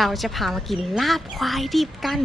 เราจะพามากินลาบควายดิบกัน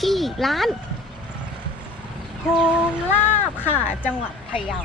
ที่ร้านโฮงลาบค่ะ จังหวัดพะเยา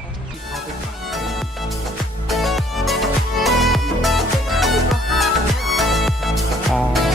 อ๋อ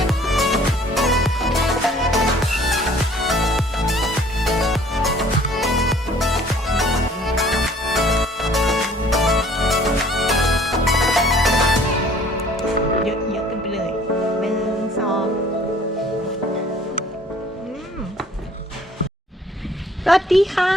วัสดีค่ะ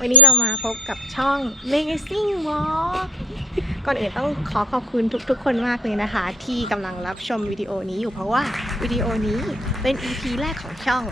วันนี้เรามาพบกับช่อง Magazine Walk ก่อนอื่นต้องขอขอบคุณทุกๆ คนมากเลยนะคะ ที่กำลังรับชมวิดีโอนี้อยู่เพราะว่าวิดีโอนี้เป็น EP แรกของช่อง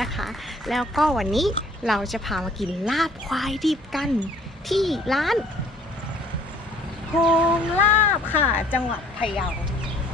นะคะ แล้วก็วันนี้เราจะพามากินลาบควายดิบกันที่ร้านโฮงลาบค่ะ จังหวัดพะเยา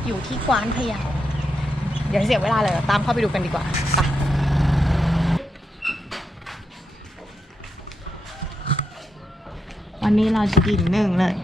อยู่ที่กวานพะเยาเดี๋ยวเสียเวลาเลยตามเข้าไปดูกันดีกว่าไป วันนี้เราจะกินหนึ่งเลย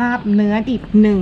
ลาบเนื้อดิบหนึ่ง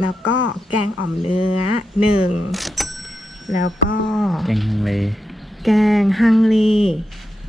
แล้วก็แกงอ่อมเนื้อหนึ่ง แล้วก็แกงฮังเล แกงฮังเล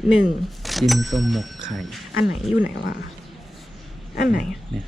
หนึ่งจิ้มส้มหมกไข่ อันไหนอยู่ไหนวะ อันไหน เนี่ย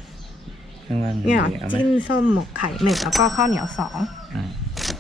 ข้างล่างเนี่ยเหรอเอาไหมจิ้มส้มหมกไข่หนึ่งแล้วก็ข้าวเหนียวสอง อ่า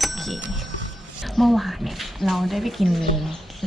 โอเคเมื่อวานเนี่ยเราได้ไปกิน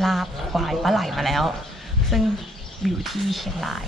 ลาบควายปลาไหลมาแล้ว ซึ่งอยู่ที่เชียงราย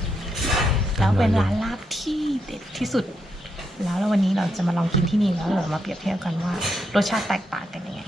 แล้วเป็นร้านลาบที่เด็ดที่สุด แล้วแล้ววันนี้เราจะมาลองกินที่นี่แล้วเรามาเปรียบเทียบกันว่ารสชาติแตกต่างกันยังไง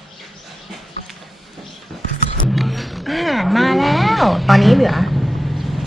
อาหารมาแล้ว ตอนนี้เหลือ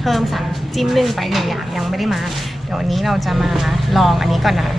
เพิ่มสั่งจิ้มนึ่งไปหนึ่งอย่างยังไม่ได้มา เดี๋ยววันนี้เราจะมาลองอันนี้ก่อนนะ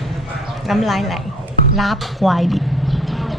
น้ำลายไหลลาบควายดิบ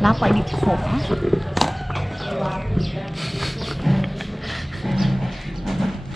ลาบควายดิบขม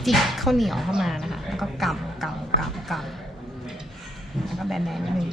จิกข้าวเหนียวเข้ามานะคะ แล้วก็กำกำกำกำแล้วก็แบนๆนิดนึง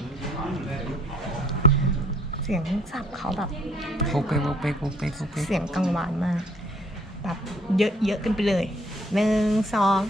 เสียงสับเขาแบบโป๊กเป๊กโป๊กเป๊กโป๊กเป๊กโป๊กเป๊กเสียงกังวานมาก แบบเยอะเยอะๆกันไปเลยหนึ่งสอง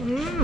อืม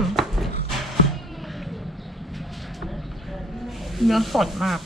เนื้อสดมาก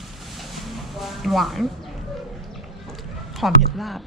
หวาน หอมเห็ดลาบ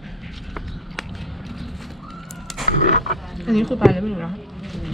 อันนี้คือไปแล้วไม่รู้นะ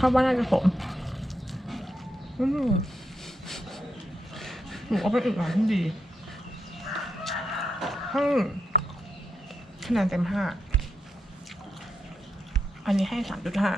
คาดว่าน่าจะขมอืมหนูเอาไปอีกหน่อยที่ดีให้คะแนนเต็มห้า อันนี้ให้สามจุดห้า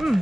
อืม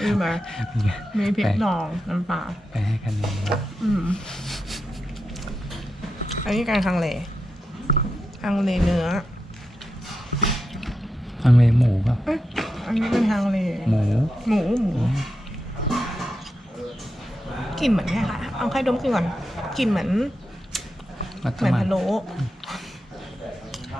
ดีไหมนี่ไงมีพริกไปดองน้ำปลาไปให้คะแนนอืม อันนี้การคังเลคังเลเนื้อ ฮังเลหมูเปล่ะเอ้ยอันนี้เป็นคังเลหมูหมูหมูกลิ่นเหมือนแค่ค่ะเอาแค่ดมกลิ่นก่อนกลิ่นเหมือนมัสเหมือนมั่นพะโล้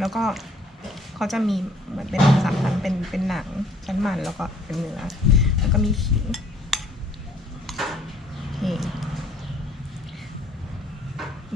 แล้วก็เขาจะมีเหมือนเป็นสามชั้นเป็นเป็นหนังชั้นมันแล้วก็เป็นเนื้อแล้วก็มีขิงนี่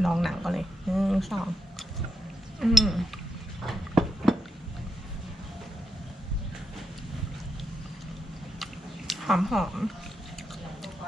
ลองหนังก็เลยหนึ่งสองอืม อมหอม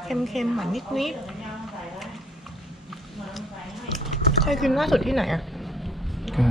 เค็มเค็มๆหวานนิดนิดๆเคยกินล่าสุดที่ไหนอะก็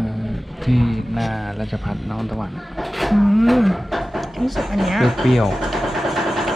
ที่หน้าราชพัฒน้องตะวันอืมรู้สึกอันเนี้ยเปรี้ยว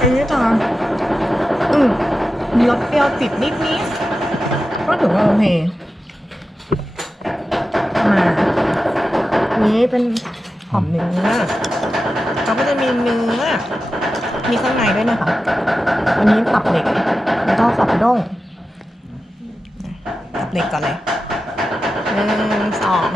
อันนี้จะอืมมีรสเปรี้ยวติดนิดนิดก็ถือว่าโอเคมาอันนี้เป็นหอมเนื้อเขาก็จะมีเนื้อ มีข้างในด้วยนะคะอันนี้ตับเหล็ก แล้วก็สับด้งตับเหล็กก่อนเลยหนึ่งสอง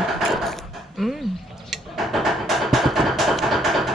อืม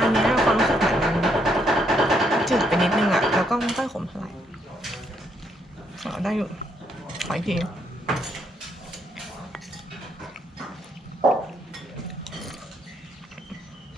อันนี้ความรู้สึกเหมือนมันจืดไปนิดนึงอะแล้วก็ไม่ค่อยขมเท่าไหร่เอาได้อยู่ขออีกที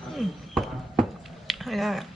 อืมให้ได้อะ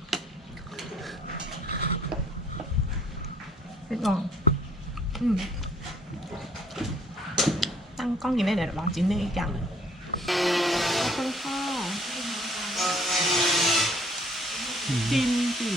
พี่ลองอืมตั้งกล้องกินได้เดี๋ยวลองจิ้นเนื้ออีกอย่างหนึ่งขอบคุณค่ะๆจิ้นจิ้น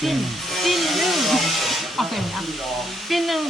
จิ้นจิ้นนึ่ง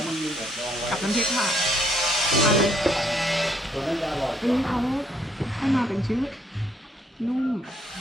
กับน้ำพริกค่ะมาเลยอันนี้เขาให้มาเป็นชิ้นนุ่ม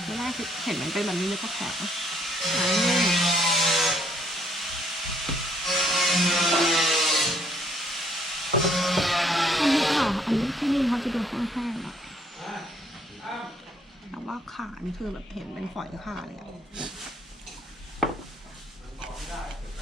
ตอนแรกเห็นมันเป็นแบบนี้เลยก็แข็งอ่านุ่มอันนี้ค่ะ อันนี้ที่นี่เขาจะดูค่อนข้างอะแต่ว่า ขานี่คือแบบเห็นเป็นฝอยขาเลยอะ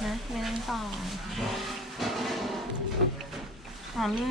นะแม่งต่ออันนี้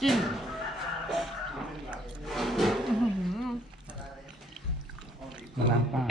จิ้มอื้อหือมาร้านป้า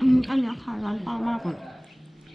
อืมอันเนี้ยขายร้านป้ามากเลย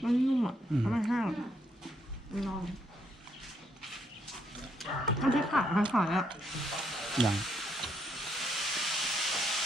มันนุ่มอะอืมแล้วมันแห้งลองอันที่ขายขายขายอะ ยัง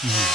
อืม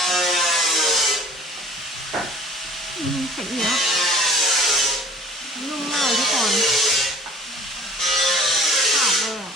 อืมเผ็ดเนี้ยนุ่มมากทุกคนขาดเลยอะ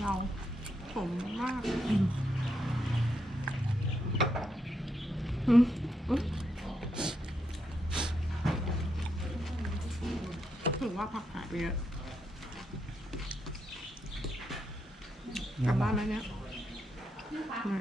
เราผมมากอืมอืมอืม ถือว่าผักหายไปเยอะกลับบ้านไหมเนี่ยไม่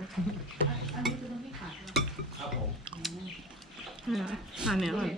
เนี่ยอันเนี้ยก่อน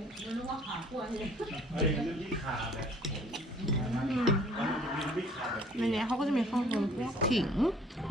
อืมในเนี้ยเขาก็จะมีข้าวโพดพวกขิง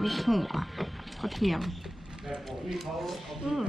มีหัวกระเทียม อืม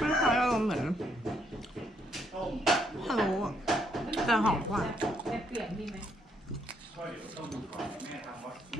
คล้ายๆอารมณ์เหมือนฮัลโหลอะแต่หอมกว่านี่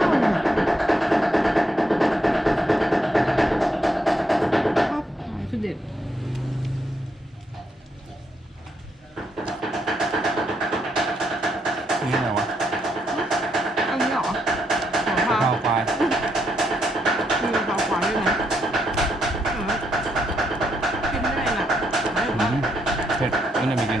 เผ็ดมันจะมีกิน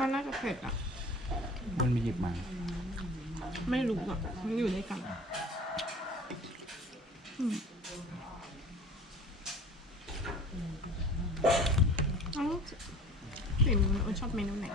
มันน่าจะเผ็ดอะ มันมีหยิบมา ไม่รู้อะมันอยู่ด้วยกันอืมเอ้าสิมชอบเมนูไหน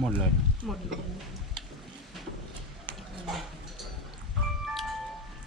หมดเลย หมดเลย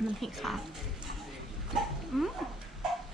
มันเผ็ดค่ะ อืม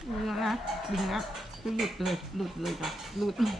เนื้อนะดึงนะ คือหลุดเลยหลุดเลยจ้ะหลุดอืม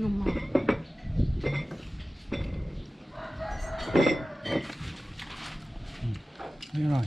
นุ่มมากไม่อร่อย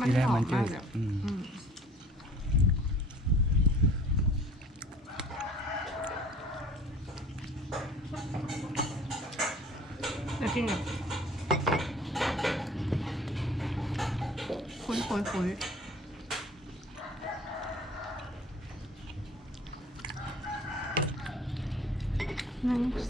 มันทีแรกหอมัมนจืมาดกเลยอะอืมอืมแล้วกินกับคุยคุ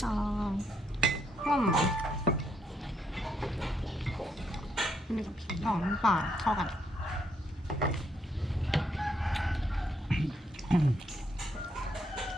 ยคุยหนึ่งสองหอมหรอนี่กับพริกทองน้ำปลาเข้ากัน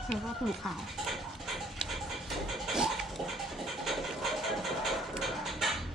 แล้วก็ถูขาว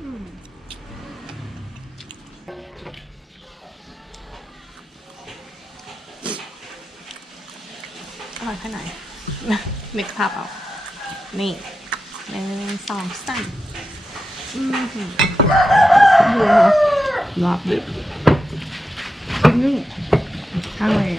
อืมอร่อยแค่ไหนนึกภาพเอา นี่หนึ่งสองสามอืมหืมดูนะคะรอบดิบกินนึ่ข้างเลย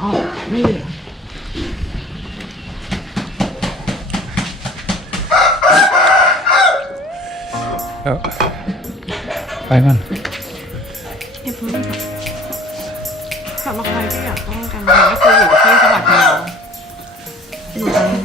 อ๋อนี่ไปก่อน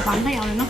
รงร้านพะเยาเลยเนาะ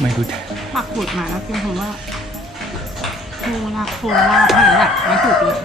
ไม่รู้จักปักหมุดมาแล้วพิมพ์คำว่าโคราชโคราชอะไรแหละไม่ถูกเลย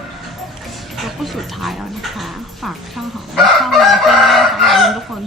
แล้วก็สุดท้ายแล้วนะคะ ฝากช่องของช่องเราเพื่อนด้วยนะคะอย่าลืมทุกคน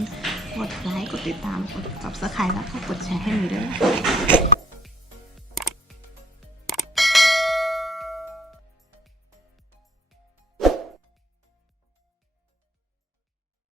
กดไลค์กดติดตามกด subscribe แล้วก็กดแชร์ให้มีด้วยนะคะ